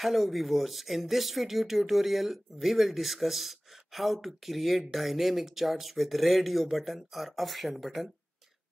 Hello viewers, in this video tutorial we will discuss how to create dynamic charts with radio button or option button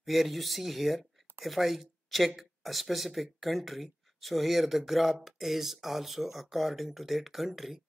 where you see here if I check a specific country so here the graph is also according to that country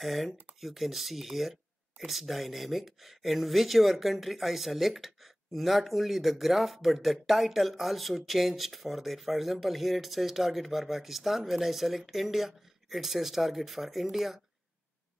and you can see here it's dynamic. In whichever country I select not only the graph but the title also changed for that. For example here it says target for Pakistan. When I select India it says target for India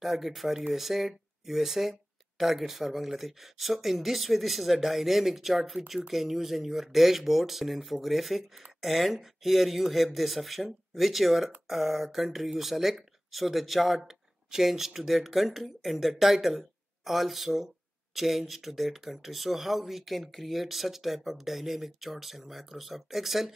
target for USA USA targets for Bangladesh. So in this way this is a dynamic chart which you can use in your dashboards in infographic. And here you have this option whichever uh, country you select. So the chart changed to that country and the title also change to that country. So how we can create such type of dynamic charts in microsoft excel?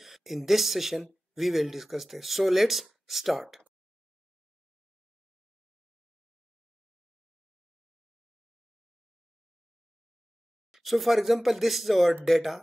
In this session we will discuss this. So let's start so for example this is our data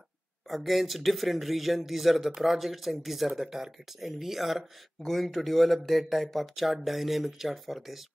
against different region. These are the projects and these are the targets. And we are going to develop that type of chart dynamic chart for this.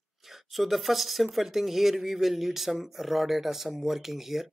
So the first simple thing here we will need some raw data some working here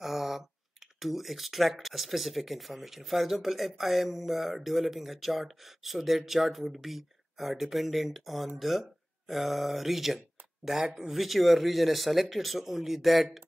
uh, to extract a specific information. For example if i am uh, developing a chart so that chart would be uh, dependent on the uh, region that whichever region is selected so only that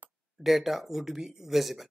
data would be visible.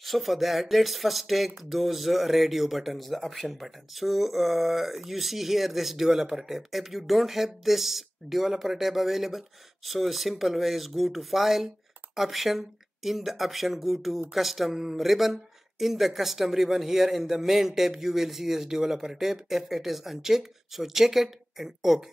So for that let's first take those uh, radio buttons the option buttons. So uh, you see here this developer tab. If you don't have this developer tab available so simple way is go to file option. In the option go to custom ribbon. In the custom ribbon here in the main tab you will see this developer tab. If it is unchecked so check it and okay.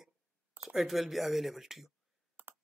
So it will be available to you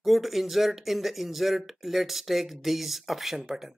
go to insert in the insert let's take these option button.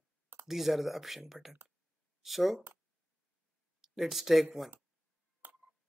These are the option button. So let's take one.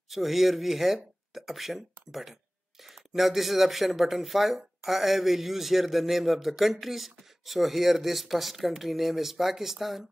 So here we have the option button. Now this is option button 5 I will use here the name of the countries. So here this first country name is Pakistan.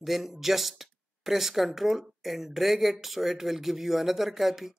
Then just press control and drag it. So it will give you another copy.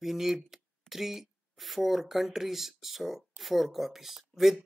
We need three four countries so four copies. With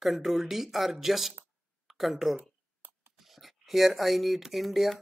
control D or just control? Here I need India.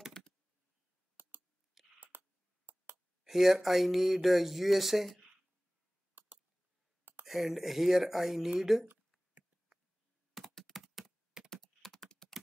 Here I need uh, USA and here I need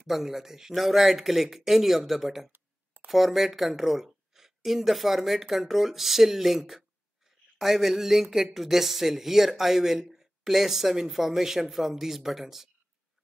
Bangladesh. Now right click any of the button. Format control. In the format control cell link I will link it to this cell. Here I will place some information from these buttons.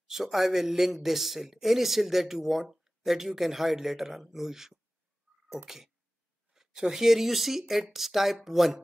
So I will link this cell. Any cell that you want that you can hide later on. No issue. Okay. So here you see it's type 1.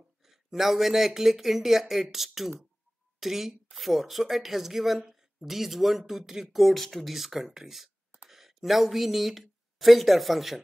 Now when I click India it's 2, 3, 4. So it has given these 1, 2, 3 codes to these countries. Now we need filter function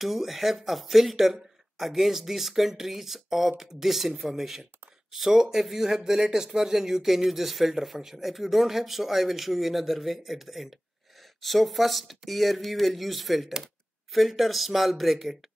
to have a filter against these countries of this information so if you have the latest version you can use this filter function. If you don't have so i will show you another way at the end. So first here we will use filter. Filter small bracket.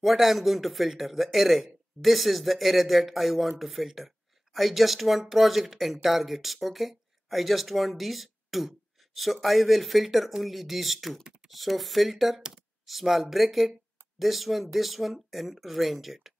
What i am going to filter? The array. This is the array that i want to filter. I just want project and targets okay? I just want these two. So i will filter only these two. So filter small bracket this one, this one, and range it.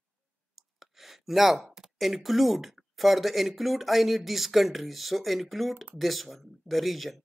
Now, include, for the include, I need these countries. So include this one, the region.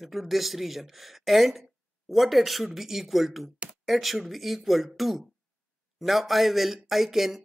Include this region. And what it should be equal to? It should be equal to. Now I will, I can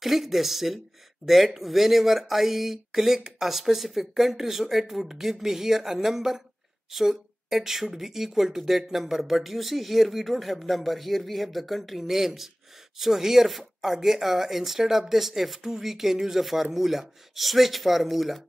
click this cell that whenever I click a specific country, so it would give me here a number. So it should be equal to that number. But you see here we don't have number. Here we have the country names. So here again uh, instead of this f2 we can use a formula. Switch formula.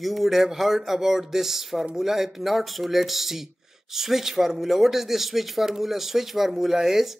You would have heard about this formula. If not so let's see. Switch formula. What is this switch formula? Switch formula is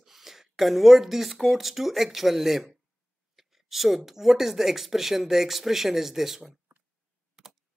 convert these codes to actual name. So what is the expression? The expression is this one.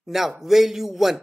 Now value 1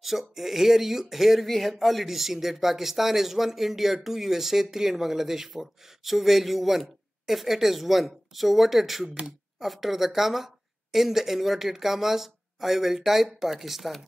so here you here we have already seen that Pakistan is 1, India 2, USA 3 and Bangladesh 4. So value 1. If it is 1, so what it should be? after the comma in the inverted commas I will type Pakistan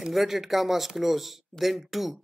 inverted commas close then 2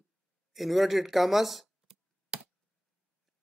inverted commas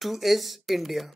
2 is India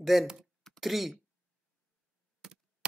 then 3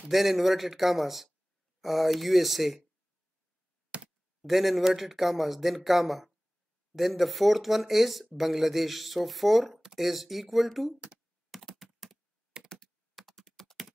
then inverted commas uh, USA then inverted commas then comma. Then the fourth one is Bangladesh. So 4 is equal to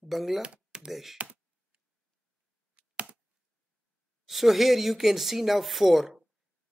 Bangladesh. So here you can see now 4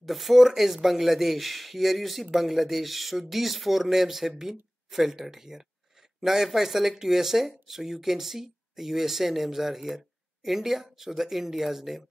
the 4 is Bangladesh. Here you see Bangladesh. So these four names have been filtered here. Now if I select USA so you can see the USA names are here India. So the India's name.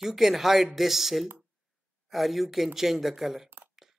You can hide this cell or you can change the color.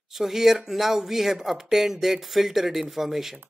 So here now we have obtained that filtered information.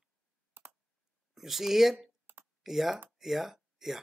You see here? Yeah yeah yeah.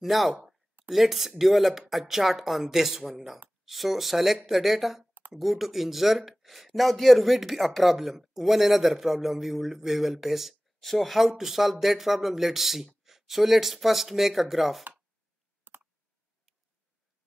Now let's develop a chart on this one now. So select the data go to insert. Now there would be a problem one another problem we will we will face. So how to solve that problem? Let's see so let's first make a graph.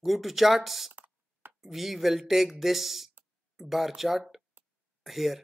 Go to charts. We will take this bar chart here.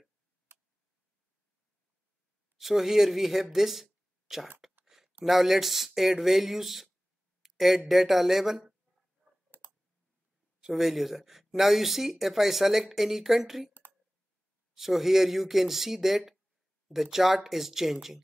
So here we have this chart. Now let's add values. Add data label so values are. Now you see if I select any country so here you can see that the chart is changing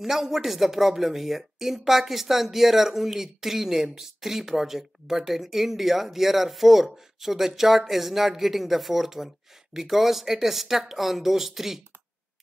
now what is the problem here? In pakistan there are only three names three project but in india there are four. So the chart is not getting the fourth one because it is stuck on those three.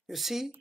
You see?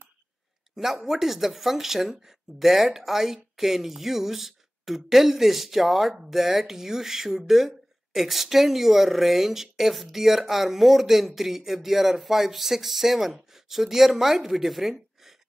Now what is the function that i can use to tell this chart that you should extend your range if there are more than three if there are five six seven? So there might be different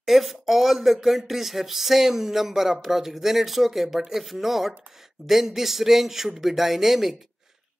if all the countries have same number of projects then it's okay. But if not then this range should be dynamic.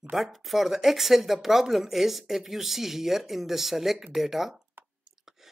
But for the excel the problem is if you see here in the select data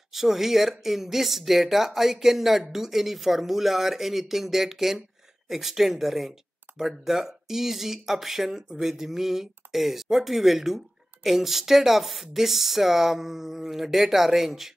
so here in this data i cannot do any formula or anything that can extend the range. But the easy option with me is what we will do. Instead of this um, data range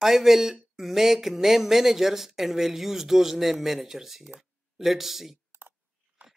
I will make name managers and we'll use those name managers here. Let's see.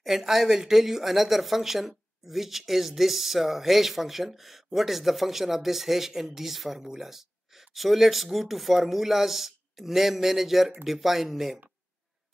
And I will tell you another function which is this uh, hash function. What is the function of this hash and these formulas? So let's go to formulas name manager define name.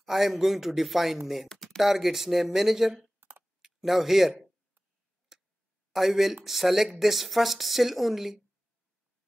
I am going to define name. Targets name manager. Now here I will select this first cell only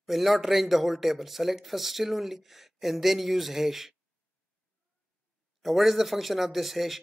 will not range the whole table. Select first cell only and then use hash. Now what is the function of this hash?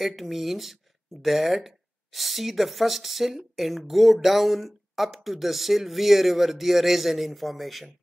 It means that see the first cell and go down up to the cell wherever there is an information.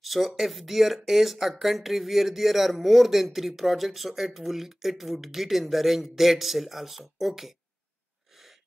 So if there is a country where there are more than three projects so it will it would get in the range that cell also. Okay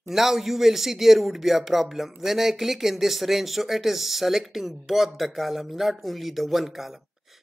now you will see there would be a problem when I click in this range so it is selecting both the columns not only the one column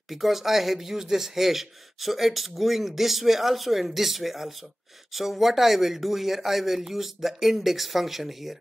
because I have used this hash so it's going this way also and this way also so what I will do here I will use the index function here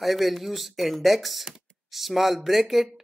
I will use index small bracket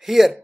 here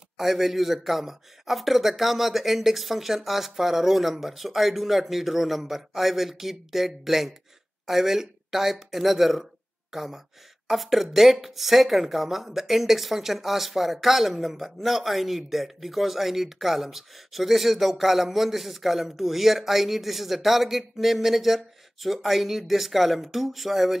I will use a comma. After the comma, the index function asks for a row number. So I do not need row number. I will keep that blank. I will type another comma. After that second comma, the index function asks for a column number. Now I need that because I need columns. So this is the column 1, this is column 2. Here I need, this is the target name manager. So I need this column 2. So I will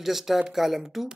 just type column 2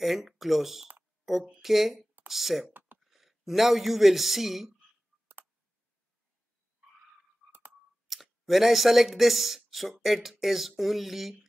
and close. Okay, save. Now you will see when I select this, so it is only,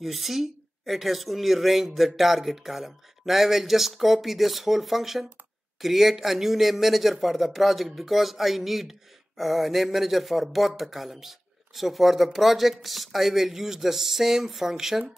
you see, it has only ranged the target column. Now I will just copy this whole function, create a new name manager for the project because I need a name manager for both the columns. So for the projects, I will use the same function,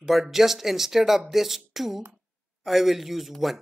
but just instead of this 2, I will use 1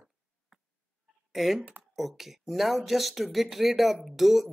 and okay now just to get rid of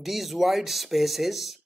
these wide spaces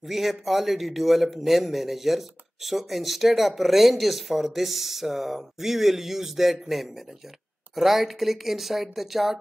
we have already developed name managers so instead of ranges for this uh, we will use that name manager. Right click inside the chart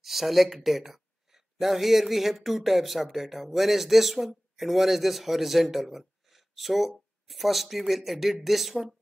select data. Now here we have two types of data. One is this one and one is this horizontal one. So first we will edit this one.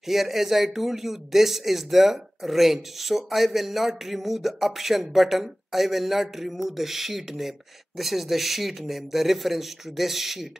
Here as I told you this is the range. So I will not remove the option button. I will not remove the sheet name. This is the sheet name the reference to this sheet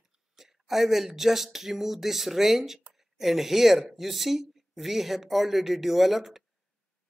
I will just remove this range. And here you see we have already developed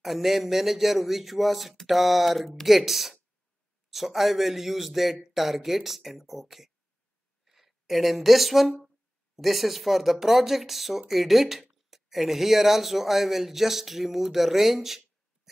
a name manager which was targets. So I will use that targets and OK. And in this one this is for the project. So edit. And here also I will just remove the range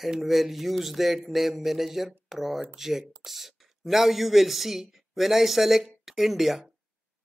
and will use that name manager projects. Now you will see when I select India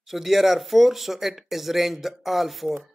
so there are four. So it is ranged all four.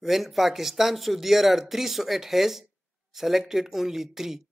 When Pakistan so there are three. So it has selected only three.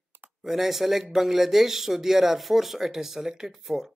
When I select Bangladesh so there are four. So it has selected four.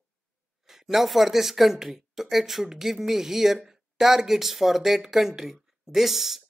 Now for this country so it should give me here targets for that country. This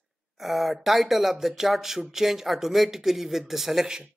uh, title of the chart should change automatically with the selection.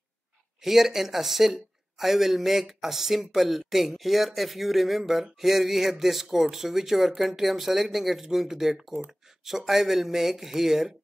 Here in a cell, I will make a simple thing. Here, if you remember, here we have this code. So whichever country I'm selecting, it's going to that code. So I will make here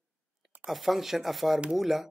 a function, a formula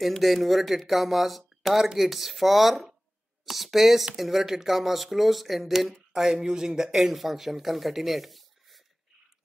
in the inverted commas targets for space inverted commas close and then I am using the end function concatenate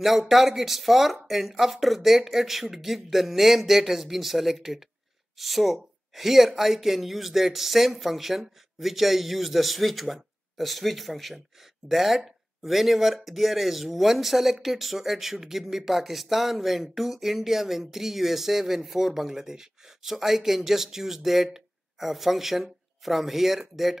now targets for and after that it should give the name that has been selected. So here I can use that same function which I use the switch one, the switch function. That whenever there is one selected so it should give me Pakistan when two India when three USA when four Bangladesh. So I can just use that uh, function from here that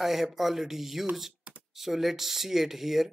I have already used. So let's see it here.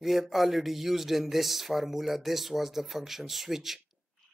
We have already used in this formula. This was the function switch.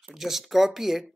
So just copy it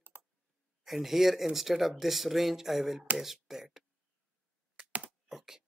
and here instead of this range I will paste that. Okay.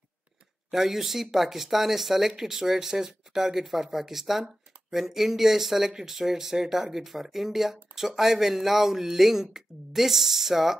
Now you see Pakistan is selected so it says target for Pakistan. When India is selected so it says target for India. So I will now link this uh,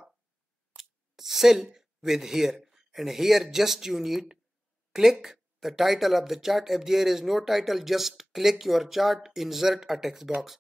cell with here. And here just you need click the title of the chart. If there is no title, just click your chart, insert a text box.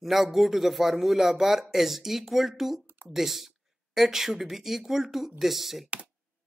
Now go to the formula bar as equal to this. It should be equal to this cell.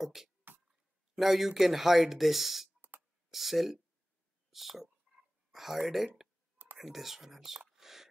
Okay. Now you can hide this cell. So hide it and this one also.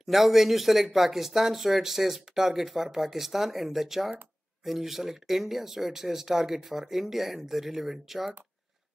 Now when you select Pakistan, so it says target for Pakistan and the chart. When you select India, so it says target for India and the relevant chart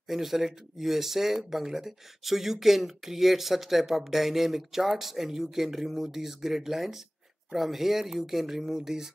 when you select USA, Bangladesh. So you can create such type of dynamic charts and you can remove these grid lines. From here you can remove these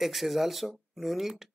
X's also, no need.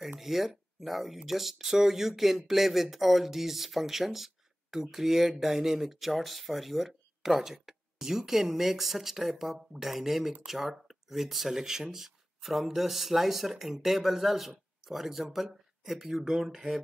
And here now you just, so you can play with all these functions to create dynamic charts for your project. You can make such type of dynamic chart with selections from the slicer and tables also. For example, if you don't have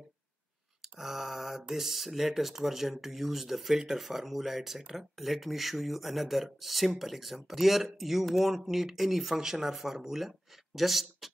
uh, this latest version to use the filter formula etc let me show you another simple example there you won't need any function or formula just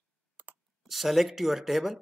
select your table.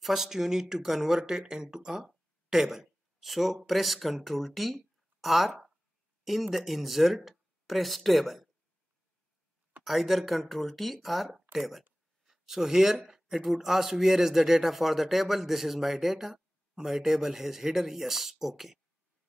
First you need to convert it into a table. So press ctrl T or in the insert press table. Either ctrl T or table. So here it would ask where is the data for the table? This is my data. My table has header. Yes okay.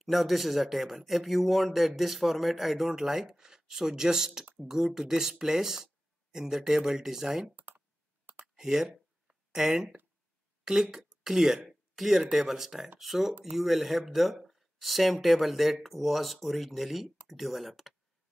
Now this is a table. If you want that this format I don't like so just go to this place in the table design here and click clear clear table style. So you will have the same table that was originally developed.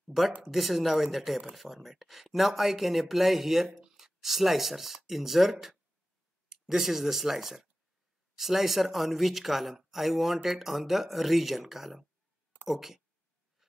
But this is now in the table format. Now I can apply here slicers. Insert. This is the slicer. Slicer on which column? I want it on the region column. Okay.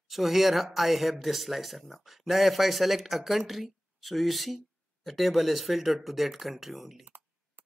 So here I have this slicer now. Now if I select a country so you see the table is filtered to that country only.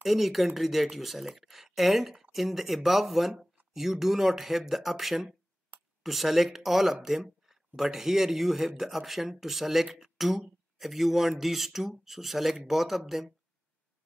Any country that you select. And in the above one you do not have the option to select all of them. But here you have the option to select two. If you want these two so select both of them.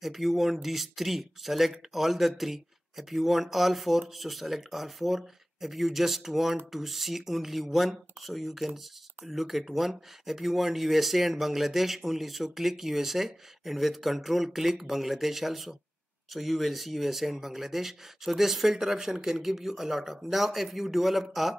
If you want these three select all the three. If you want all four so select all four if you just want to see only one so you can look at one. If you want USA and Bangladesh only so click USA and with control click Bangladesh also. So you will see USA and Bangladesh. So this filter option can give you a lot of now if you develop a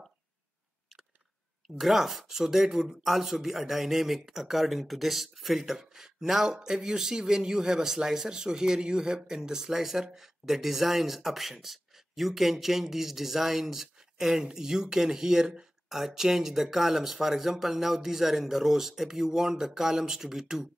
graph so that would also be a dynamic according to this filter. Now if you see when you have a slicer so here you have in the slicer the designs options. You can change these designs and you can here uh, change the columns. For example now these are in the rows. If you want the columns to be two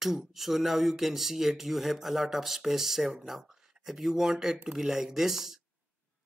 two. So now you can see it. You have a lot of space saved now. If you want it to be like this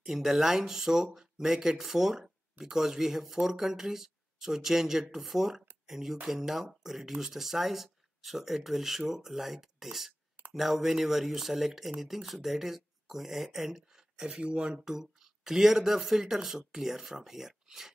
in the line so make it four because we have four countries. So change it to four and you can now reduce the size. So it will show like this. Now whenever you select anything so that is going and if you want to clear the filter so clear from here.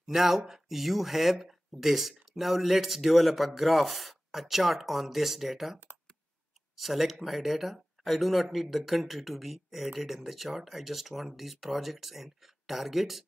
Now you have this. Now let's develop a graph a chart on this data. Select my data. I do not need the country to be added in the chart. I just want these projects and targets.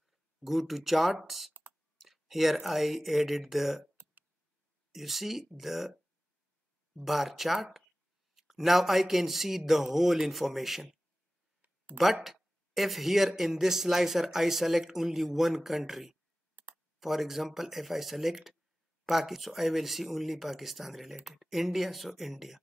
Go to charts. Here I added the you see the bar chart. Now I can see the whole information. But if here in this slicer I select only one country. For example if I select Pakistan so I will see only Pakistan related. India so India.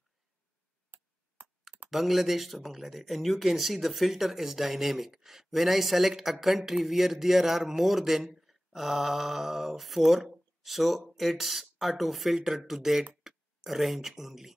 Bangladesh so Bangladesh. And you can see the filter is dynamic. When I select a country where there are more than uh, 4 so it's auto filtered to that range only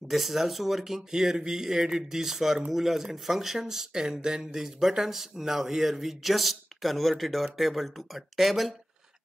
this is also working. Here we added these formulas and functions and then these buttons. Now here we just converted our table to a table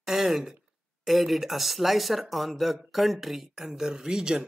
and added a slicer on the country and the region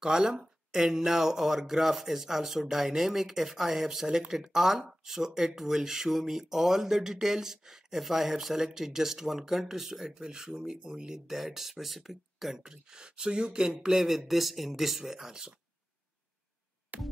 column. And now our graph is also dynamic. If I have selected all so it will show me all the details. If I have selected just one country so it will show me only that specific country. So you can play with this in this way also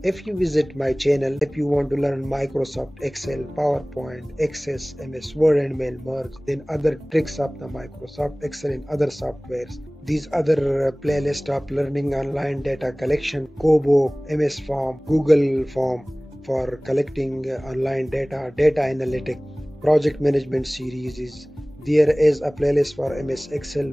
if you visit my channel, if you want to learn Microsoft Excel, PowerPoint, Access, MS Word and Mail Merge, then other tricks of the Microsoft Excel and other softwares, these other uh, playlist of learning online data collection, Kobo, MS Form, Google Form for collecting uh, online data, data analytic, project management series is there is a playlist for MS Excel,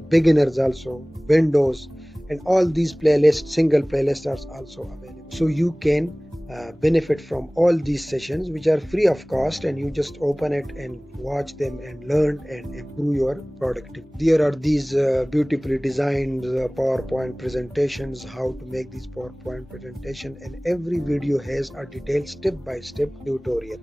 beginners also, Windows, and all these playlists, single playlists are also available so you can uh, benefit from all these sessions which are free of cost and you just open it and watch them and learn and improve your productivity. There are these uh, beautifully designed uh, powerpoint presentations how to make these powerpoint presentation and every video has a detailed step-by-step tutorial.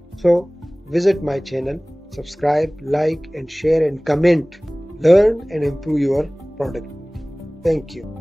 So visit my channel subscribe like and share and comment. Learn and improve your product thank you